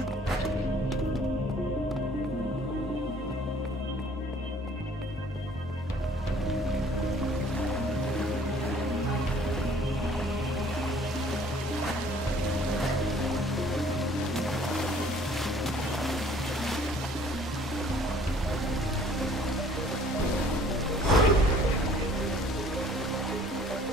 Oh.